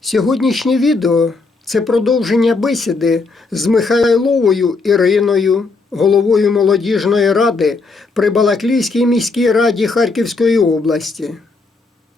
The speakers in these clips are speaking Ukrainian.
Сьогоднішнє відео це продовження бесіди з Михайловою Іриною, головою молодіжної ради при Балаклійській міській раді Харківської області.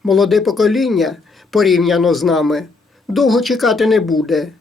Молоде покоління, порівняно з нами, довго чекати не буде,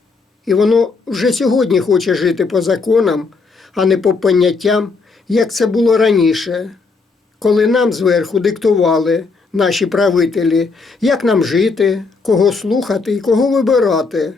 і воно вже сьогодні хоче жити по законам, а не по поняттям, як це було раніше, коли нам зверху диктували наші правителі, як нам жити, кого слухати і кого вибирати.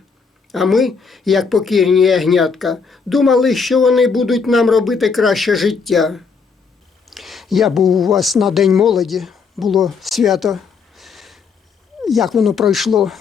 А ми, як покірні ягнятка, думали, що вони будуть нам робити краще життя. Я був у вас на День молоді, було свято. Як воно пройшло?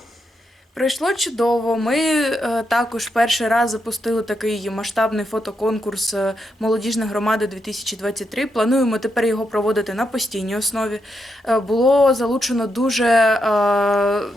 Пройшло чудово. Ми е, також перший раз запустили такий масштабний фотоконкурс е, молодіжна громада 2023. Плануємо тепер його проводити на постійній основі. Е, було залучено дуже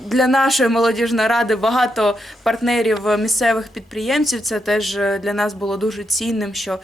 для нашої молодіжної ради багато партнерів місцевих підприємців. Це теж для нас було дуже цінним, що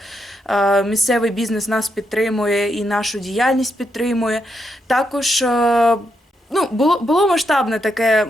місцевий бізнес нас підтримує і нашу діяльність підтримує. Також Ну, було, було масштабне таке,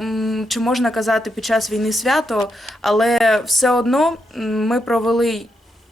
чи можна казати, під час війни свято, але все одно ми провели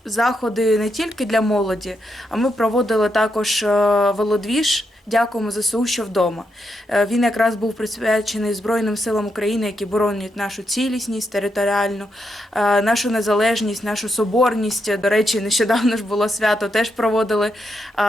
заходи не тільки для молоді, а ми проводили також е, велодвіж. Дякуємо ЗСУ, що вдома. Е, Він якраз був присвячений Збройним силам України, які боронять нашу цілісність територіальну, е, нашу незалежність, нашу соборність. До речі, нещодавно ж було свято, теж проводили е,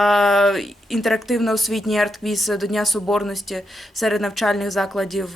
інтерактивно-освітній арт-квіз до Дня Соборності серед навчальних закладів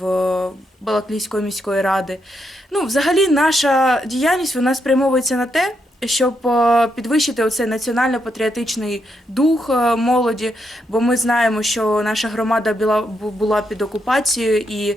Балаклійської міської ради. Ну, взагалі, наша діяльність вона спрямовується на те, щоб е, підвищити оцей національно-патріотичний дух е, молоді, бо ми знаємо, що наша громада була, під окупацією і.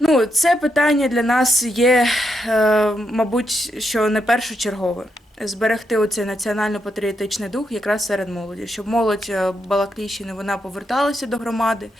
Ну, це питання для нас є, е, мабуть, що не першочергове. Зберегти оцей національно-патріотичний дух якраз серед молоді, щоб молодь е, Балаклійщини вона поверталася до громади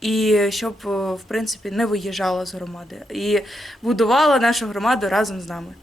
і щоб, е, в принципі, не виїжджала з громади і будувала нашу громаду разом з нами.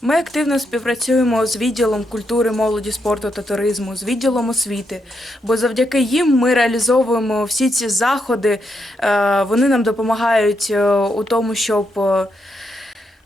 Ми активно співпрацюємо з відділом культури, молоді, спорту та туризму, з відділом освіти, бо завдяки їм ми реалізовуємо всі ці заходи. Е, Вони нам допомагають у тому, щоб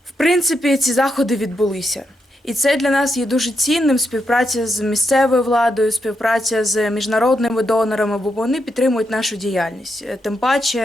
в принципі ці заходи відбулися. І це для нас є дуже цінним співпраця з місцевою владою, співпраця з міжнародними донорами, бо вони підтримують нашу діяльність. Е, Тим паче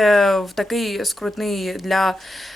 в такий скрутний для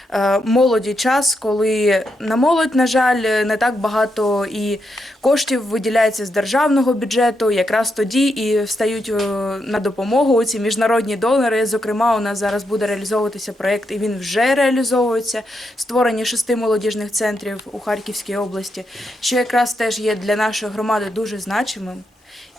е, молоді час, коли на молодь, на жаль, не так багато і коштів виділяється з державного бюджету. Якраз тоді і встають е, на допомогу ці міжнародні донори. Зокрема, у нас зараз буде реалізовуватися проєкт, і він вже реалізовується. Створення шести молодіжних центрів у Харківській області, що якраз теж є для нашої громади дуже значимим.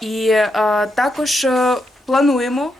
І е, також е, плануємо.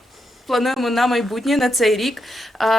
Плануємо на майбутнє на цей рік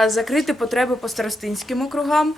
закрити потреби по старостинським округам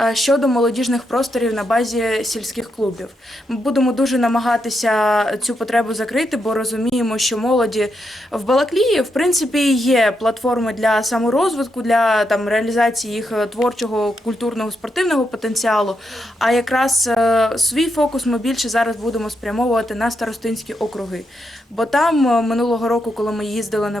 щодо молодіжних просторів на базі сільських клубів. Ми будемо дуже намагатися цю потребу закрити, бо розуміємо, що молоді в Балаклії в принципі є платформи для саморозвитку, для там реалізації їх творчого, культурного, спортивного потенціалу. А якраз е, свій фокус ми більше зараз будемо спрямовувати на старостинські округи. Бо там е, минулого року, коли ми їздили на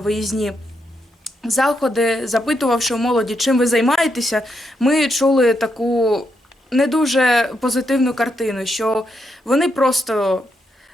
виїзні заходи, запитувавши у молоді, чим ви займаєтеся, ми чули таку не дуже позитивну картину, що вони просто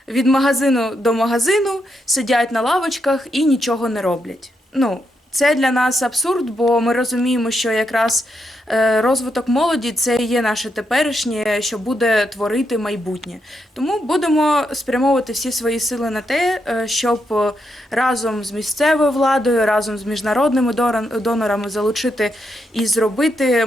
від магазину до магазину сидять на лавочках і нічого не роблять. Ну, це для нас абсурд, бо ми розуміємо, що якраз е, розвиток молоді це є наше теперішнє, що буде творити майбутнє. Тому будемо спрямовувати всі свої сили на те, е, щоб е, разом з місцевою владою, разом з міжнародними донорами залучити і зробити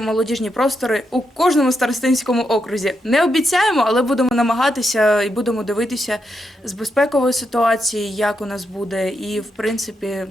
молодіжні простори у кожному старостинському окрузі. Не обіцяємо, але будемо намагатися і будемо дивитися з безпекової ситуації, як у нас буде, і в принципі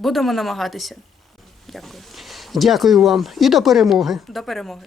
будемо намагатися. Дякую. Дякую вам і до перемоги. До перемоги.